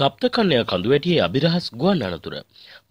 සප්තකන්නය කඳුවැටියේ අභිරහස් ගුවන් අනතුර.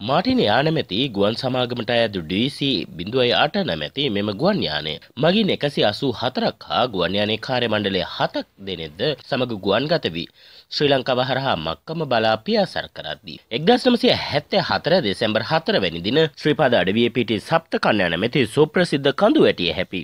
මාටින යා නැමැති ගුවන් සමාගමට ඇතු DC බිඳුවයි අට නැමැති මෙම ගුවන් යානය මගින් එකසි අසූ හතරක් හා ගුවන්යානය කාර්ය මණ්ඩලය හතක් දෙනෙද්ද සමග ගුවන් ගත වී ශ්‍රී ලංකාව හරහා මක්කම බලා පියාසර කරද්දී. එක්දස් නමසය හැත්තෑ හතර දෙසැම්බර් හතර වැනි දින ශ්‍රීපාද අඩවිය පිටි සප්ත කන්නය නැමැති සුප්‍රසිද්ධ කඳු වැටිය හැපි.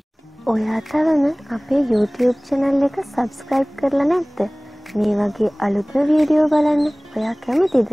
ඔයා තරම අපේ YouTube චැනල් එක සබස්ක්‍රයිබ් කරලා නැත්ත. මේ වගේ අලුත්ම වීඩියෝ බලන්න ඔයා කැමතිද?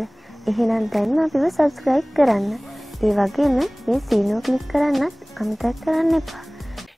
එහෙනම් දැන්ම අපිව සබස්ක්‍රයිබ් කරන්න. ඒ වගේම මේ සීනෝ කලික් කරන්නත් අමතක් කරන්න එපා.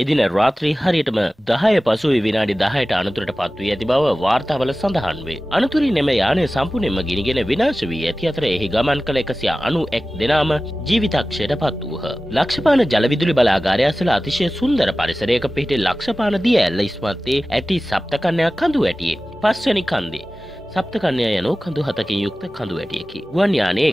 එදින රාත්‍රී හරියටම දහය පසුවී විනාඩි දහයට අනතුරට පත්වී ඇති බව වාර්තාවල සඳහන් වේ. අනතුරින් එම යානය සම්පූර්ණයෙන්ම ගිනිගෙන විනාශ වී ඇති අතර එහි ගමන් කළ එකසිය අනු එක් දෙනාම ජීවිතක්ෂයට පත් වූහ. ලක්ෂපාන ජලවිදුලි බලාගාරය අසල අතිශය සුන්දර පරිසරයක පිහිටි ලක්ෂපාන දිය ඇල්ල ඉස්මත්තේ ඇති සප්තකන්නයක් කඳු ඇටියේ පස්වැනි කන්දේ. සප්තකන්‍ය යනු කඳු හතකින් යුක්ත කඳු වැටියකි. ගුවන්යානයේ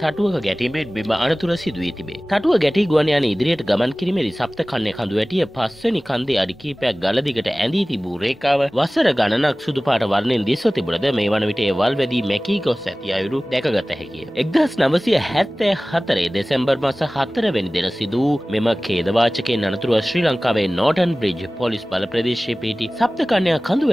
තටුවක ගැටීමෙන් බිම අනතුර සිදුවී තිබේ. තටුව ගැටි ගුවන්යාන ඉදිරියට ගමන් කිරීමේදී සප්තකන්‍ය කඳු වැටිය පස්වැනි කන්දේ අඩි කිහිපයක් ගලදිගට ඇඳී තිබූ රේඛාව වසර ගණනක් සුදු පාට වර්ණයෙන් දිස්ව තිබුණද මේ වන විට ඒ වල් වැදී මැකී ගොස් ඇති අයුරු දැකගත හැකිය. එක්දස් නවසිය හැත්තෑ හතරේ දෙසැම්බර් මස හතරවැනි දෙන සිදූ මෙම කේදවාචකෙන් අනතුරුව ශ්‍රී ලංකාවේ නෝටන් බ්‍රිජ් පොලිස් බල ප්‍රදේශය පිටි සප්තකන්‍ය කඳු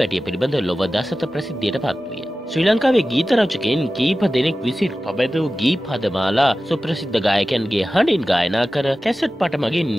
වැටිය පිළිබඳ ලොව දසත ප්‍රසිද්ධියට පත්විය. ශ්‍රී ලංකාවේ ගීතරචකෙන් කීප දෙනෙක් විසිල් පබැදූ ගී පදමාලා සුප්‍රසිද්ධ ගායකන්ගේ හඬින් ගායනා කර කැසට් පට මගින්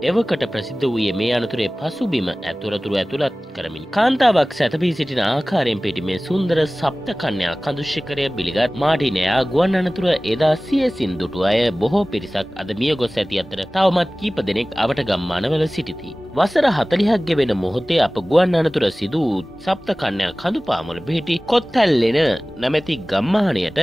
එවකට ප්‍රසිද්ධ වූයේ මේ අනතුරේ පසුබිම ඇතුරතුරු ඇතුළත් කරමින් කාන්තාවක් සැතපී සිටින ආකාරයෙන් පිටි මේ සුන්දර සප්තකන්‍යා කඳුෂ්‍යකරය බිලිගත් මාටිනයා ගුවන් අනතුර එදා සියසින් දුටු අය බොහෝ පිරිසක් අද මිය ගොස් ඇති අතර තවමත් කීප දෙනෙක් අවට ගම්මානවල සිටිති. වසර හතලිහක් ගෙවෙන මොහොතේ අප ගුවන් අනතුර සිදූ සප්තකන්‍යා කඳුපාමුල පිහිටි කොත්තැල්ලෙන නැමැති ගම්මානයට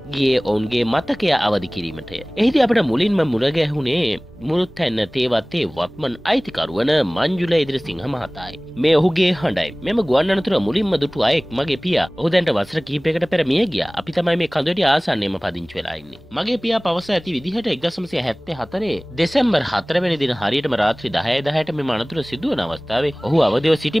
ගිය ඔවුන්ගේ මතකය අවධි කිරීමටය. එහිදි අපට මුලින්ම මුරගැහුණේ මුරුත්තැන්න තේවත්තේ වත්මන් අයිතිකරුවන මංජුල ඉදිරි සිංහ මහතායි. මේ ඔහුගේ හඬයි මෙම ගුවන්නතුර මුලින්ම දුටු අයෙක් මගේ පිය ඔහුදැන්ට වසර කීපයකට පෙර මිය ගිය අපි තමයි මේ කඳට ආසන්නයම පදිංච වෙලායින්නේ. මගේ පියා පවස ඇති විදිහට එක්දසමසය හැත්තේ හතරේ දෙසැම්බර් හතරවැනි දින හරියටම රාත්‍රි දහය දහයට මෙම අනතුර සිදුවන අවස්ථාවේ ඔහු අවදව සිටි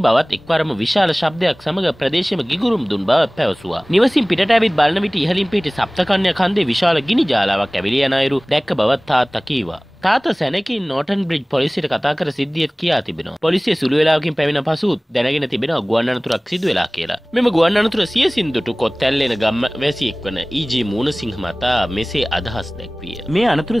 බවත් එක්වරම විශාල ශබ්දයක් සමඟ ප්‍රදේශම ගිගුරුම් දුන් බව පැවසවා. නිවසින් පිට ඇවිත් බලන විට ඉහලින් පිට සප්තකන්‍ය කන්දේ විශාල ගිනි ජාලාවක් ඇවිලිය අයුරු දැක්ක බවත් තාත්තා කීවා. තාත සැනකින් නෝටන් බ්‍රිජ් පොලිසිට කතා කර සිද්ධියත් කියා තිබෙනවා. පොලිසිය සුළු වෙලාවකින් පැමිණ පසු දැනගෙන තිබෙනවා ගුවන් අනතුරක් සිදු වෙලා කියලා. මෙම ගුවන් අනතුර සිය සින්දුටු කොත්තැල්ලෙන ගම්ම වැසියෙක් වන ඊජී මූණසිංහ මතා මෙසේ අදහස් දැක්විය. මේ අනතුර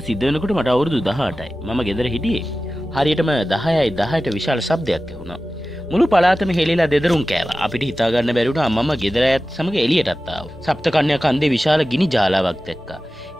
සිද්ධවනකොට මට අවුරුදු 18යි. මම ගෙදර හිටියේ. හරියටම 10යි 10ට විශාල ශබ්දයක් ඇහුණා. මුළු පලාතම හෙලා දෙදරුම් කෑව. අපිට හිතාගන්න බැරිුණ අම්ම ගෙදර ඇත් සමඟ එලියටත්තාව සප්තකන්‍ය කන්දේ විශාල ගිනි ජාලාවක් දැක්ක.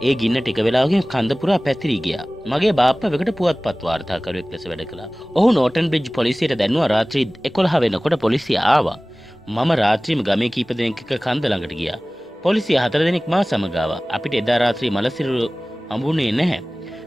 ඒ ගින්න ටික වෙලාගෙන් කන්දපුරා පැතිරී ගියා. මගේ බාප්ප වෙකට පුවත් පත් වාර්තාකරුවෙක් ලෙස වැඩ කළා. ඔහු නෝටන් බ්‍රිජ් පොලිසියට දැන්වා රාත්‍රී එකොළහ වෙනකොට පොලිසිය ආවා. මම රාත්‍රීම ගමේ කීප දෙනෙක් කන්ද ළඟට ගියා. පොලිසිය හතර දෙනෙක් මා සමගාව අපිට එදා රාත්‍රී මලසිරු අඹුණේ නැහැ.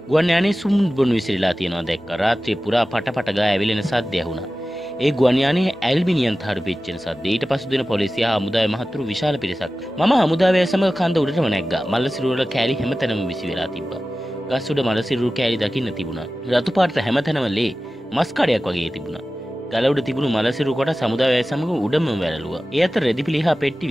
ගුවන් යානේ සුම් බොනු විසිරලා තියෙනවා දැක්ක. රාත්‍රී පුරා පටපට ගා ඇවිලෙන සද්ද ඇහුණා. ඒ ගුවන්යානේ ඇල්මිනියන් තරු පිච්චෙන සද්ද ඊට පසු දින පොලිසිය හමුදාවේ මහතුරු විශාල පිරිසක්. මම හමුදාවේ සමග කන්ද උඩටම නැග්ගා. මල්ලසිරුවල කෑලි හැමතැනම විසි වෙලා තිබ්බා. ගස් උඩ මලසිරුරු කෑලි දකින්න තිබුණා. රතු පාට හැමතැනම ලේ මස් කඩයක් වගේ තිබුණා. ගලවඩ තිබුණු මලසිරු කොට සමුදාය සමඟ උඩම වැරලුව ඒත රෙදිපිලි හා පෙට්ටි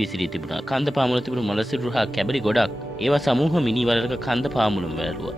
විසිරී තිබුණ. කන්ද පාමුල තිබුණු මලසිරු හා කැබරි ගොඩක්. ඒවා සමූහ මිනිවලක කන්ද පාමුළුම් වැරලුව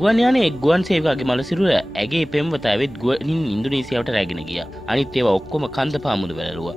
ගුවන් යානේ ගුවන් සේවකගේ මලසිරුව ඇගේ පෙම්වත ඇවිත් ගුවනින් ඉන්දුනීසියාවට රැගෙන ගිය. අනිත් ඒවා ඔක්කොම කන්ද පාමුළු වැළරුවා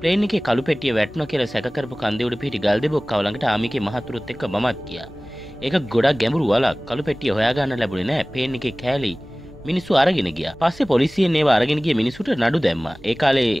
ප්ලේන් එකේ කළු පෙට්ටිය වැටුණ කියලා සැකකරපු කන්දේ උඩ පිහිටි ගල් දෙබොක් කවලඟට ආමිකේ මහතුරුත් එක්ක මමත් ගියා. ඒක ගොඩක් ගැඹුරු වලක් කළු පෙට්ටිය හොයාගන්න ලැබුණේ නැහැ. පේන් එකේ කෑලි මිනිස්සු අරගෙන ගියා. පස්සේ පොලිසියෙන් ඒවා අරගෙන ගිය මිනිසුන්ට නඩු දැම්මා. ඒ කාලේ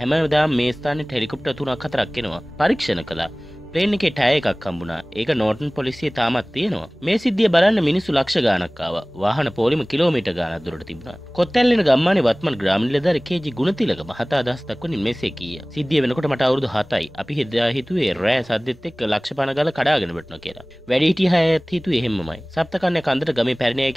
හැමදාම මේ ස්ථානයේ හෙලිකොප්ටර් තුනක් හතරක් එනවා. පරීක්ෂණ කළා. ප්ලේන් එකේ ටය එකක් හම්බුණා. ඒක නෝටන් පොලිසිය තාමත් තියෙනවා. මේ සිද්ධිය බලන්න මිනිස්සු ලක්ෂ ගානක්කාව වාහන පෝලිම කිලෝමීට ගානක් දුරට තිබුණා. කොත්තැල්ලෙන ගම්මානේ වත්මන් ග්‍රාම නිලධාරී කේජි ගුණතිලක මහතා අදහස් දක්වමින් මෙසේ කීය. සිද්ධිය වෙනකොට මට අවුරුදු 7යි අපි හිතා හිතුවේ රෑ සද්දෙත් එක්ක ලක්ෂපාන ගල කඩාගෙන වැටුණා කියලා. වැඩිහිටිය හැයත් හිතුවේ එහෙමමයි සප්තකන්නේ කන්දට ගමේ පැරණිය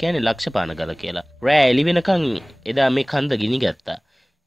කියන්නේ ලක්ෂපාන ගල කියලා. රෑ එළි වෙනකන් එදා මේ කන්ද ගිනි ගත්තා.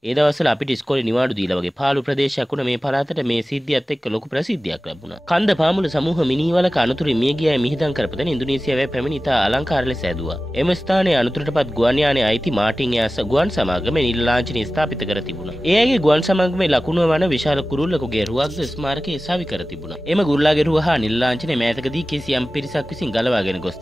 ඒදවසල අපිට ස්කොල නිවාඩු දීලවගේ පාලු ප්‍රදේශයක්ුණ මේ පලාතට මේ සිද්ධියත් එක්ක ලොකු ප්‍රසිද්ධයක් ලැබුණ. කන්ද පාමුල සමූහ මිනිවල අනතුර මියගිය මිහිදන් කරපද ඉන්දුනීසියාව පැමිණිතා අලංකාරල සැදවා එම ස්ථානය අනතුරට පත් ගුවන්යානය අයිති මාටිං ඇස ගුවන් සමාගම නිල්ලාංචන ස්ථාපිත කර තිබුණ. ඒගේ ගුවන් සමගම ලකුණුව වන විශාල කුරුල්ලකුගේ රුවක්ද ස්මාරක සවි කර තිබුණ. එම ගුල්ලාගෙරුව හා නිල්ලාංචන මෑතකදී කිසියම් පිරිසක් විසින් ගලවාගෙන ගොස්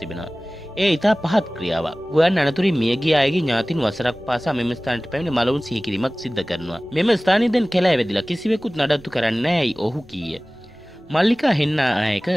තිබෙන ඒ ඉතා පහත් ක්‍රියාව ගුවන් අනතුරින් මියගේ අයගේ ඥාතින් වසරක් පාසා මෙම ස්ථානට පැමිණ මලවුන් සිහිකිරීමක් සිද්ධ කරනවා. මෙම ස්ථානිදෙන් කෙලා වෙදිලා කිසිවෙකුත් නඩත්තු කරන්න ඇයි ඔහු කීය. මල්ලිකා හෙන්න අයක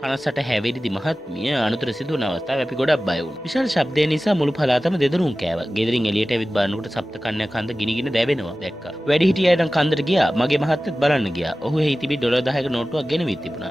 පනසට හැවිරිදි මහත්මිය අනුතර සිදුවන අවස්ථාව අපි ගොඩක් බයවුන් විශාල ශබ්දය නිසා මුළු පලාතම දෙදරුම් කෑව. ගෙදරින් එලියට ඇවිත් බානකට සප්ත කන්න කන්ද ගිනිගෙන දැවෙනවා දැක්ක. වැඩි හිටියයටන් කන්දර ගියා. මගේ මහත්තත් බලන්න ගියා. ඔහු හිතිබි ඩොලදාහක නොටුවක් ගෙන විත්තිබුණ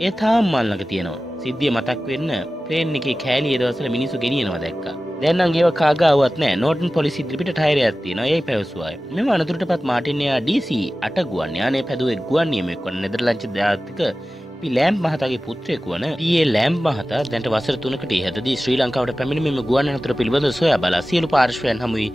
ඒ තාම් මල්ලක තියෙනවා. සිද්ධිය මතක් වෙන්න පලේන් එක කෑලිය දවසල මිනිසු ගෙනියනවා දැක්ක. දැන්න්ගේ කාගාවත් නෑ. නෝටන් පොලිසි ත්‍රිපිට ටයිර ඇත්තින ඒ පැවසුවයි. මෙම අනතුරට පත් මාටිනයා DC අට ගුවන් යානය පැදුවේ ගුවන් නියමෙක් වන නෙදරලංච ජාතික ලෑම් මහතගේ පුත්‍රයෙක් වන ඒ ලෑම් මහත දැන්ට වසර තුනකට හද ශ්‍රී ලංකාවට පැමිණීම ගුවන් අතර පිළිබඳ සොය බල සියලු පාර්ශ්වයන් හමුයි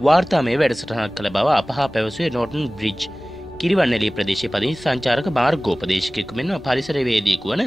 වාර්තාමය වැඩසටහනක් කළ බව අපහා පැවසුවේ නෝටන් බ්‍රිජ් කිරිවන්නලේ ප්‍රදේශ පදින් සංචාරක මාර්ගෝපදේශකෙකු මෙන්න පරිසරවේදයෙකු වන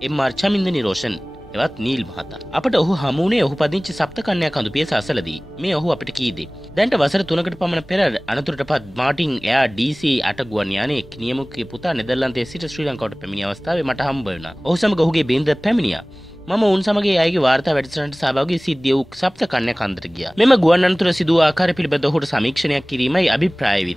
එම් අර්චමින්ද නිරෝෂන් එවත් නීල් මහතා අපට ඔහු හමුණේ ඔහු පදිංචි සප්තකන්‍යය කඳු පිය සසලදී මේ ඔහු අපට කීදේ දැන්ට වසර තුනකට පමණ පෙර අනතුරට පත් මාටිං එයා DC අට ගුවන්යානේ නියමුකේ පුතා නෙදල්ලන්තේ සිට ශ්‍රී ලංකාවට පැමිණි අවස්ථාවේ මට හම්බ වුණා. ඔහු සමග ඔහුගේ බිරිඳ පැමිණියා. මම උන් සමගේ අයගේ වාර්තා වැඩසටහනට සහභාගී සිද්ධිය වූ සප්ත කන්‍ය කන්දර ගියා. මෙම ගුවන් අනතුර සිදු ආකාරය පිළිබඳ ඔහුට සමීක්ෂණයක් කිරීමයි අභිප්‍රාය වී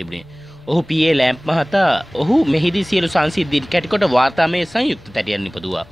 තිබුණේ. ඔහු පියේ ලෑම්ප් මහතා ඔහු මෙහිදී සියලු සංසිද්ධීන් කැටිකොට වාර්තාමය සංයුක්ත තැටියන් නිපදුවා.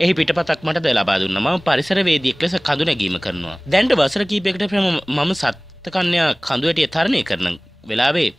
එහි පිටපතක් මට ද ලබා දුන්න ම පරිසරවේදියෙක් ලෙස කඳු නැගීම කරනවා. දැන්ට වසර කීපයකට ප්‍රම මම සත්තකන්යා කඳුවැටිය තරණය කරන වෙලාවේ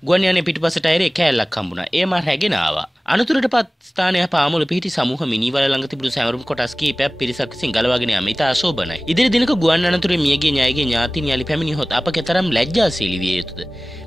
ගුවන් යන පිටිපසට අයරේ කෑල්ලක් හම්බුණා. ඒම රැගෙන ආවා. අනතුරට පත් ස්ථානය පාමුල පිහිටි සමූහ මිනිවල ළඟ තිබුණු සැමරුම් කොටස් කීපයක් පිරිසක් විසින් ගලවාගෙන යාම ඉතා අශෝභනයි. ඉදිරි දිනක ගුවන් අනතුරේ මියගේ ඥායගේ ඥාතීන් යලි පැමිණියොත් අප කෙතරම් ලැජ්ජාශීලී විය යුතුද?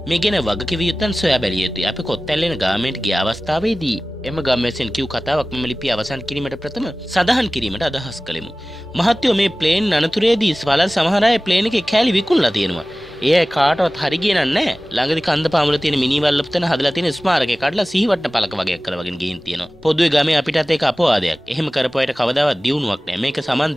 මේ ගැන වගකිව යුත්තන් සොයා බැලිය යුතුයි. අපි කොත්තැල්ලෙන ගාමෙන්ට් ගිය අවස්ථාවේදී එම ගම්මැසෙන් කිව් කතාවක් මෙම ලිපි අවසන් කිරීමට ප්‍රථම සඳහන් කිරීමට අදහස් කළෙමු. මහත්තයෝ මේ ප්ලේන් අනතුරේදී ස්වලල් සමහරය ප්ලේන එක කෑලි විකුල්ලා තියෙනවා. ඒ කාටවත් හරිගෙන නෑ ළඟදි කන්ද පාමුල තියෙන මිනිවල්ලපතන හදලා තියෙන ස්මාරකය කඩලා සිහිවට්ට පළක වගේ කරලා වගේ ගිහින් තියෙනවා. පොදුවේ ගමේ අපිටත් ඒක අපවාදයක්. එහෙම කරපුවාට කවදාවත් දියුණුවක් නෑ. මේක සමන්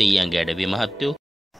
දෙයියන්ගේ අඩවිය මහත්තයෝ.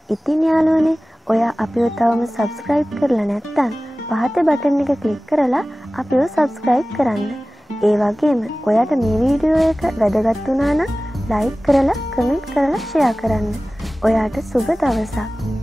ඉතින් යාළුවනේ ඔයා අපිව තවම සබස්ක්‍රයිබ් කරලා නැත්තම් පහත බටන් එක ක්ලික් කරලා අපිව සබස්ක්‍රයිබ් කරන්න. ඒ වගේම ඔයාට මේ වීඩියෝ එක වැදගත් වුණා නම් ලයික් කරලා කමෙන්ට් කරලා ෂෙයා කරන්න. ඔයාට සුබ දවසක්.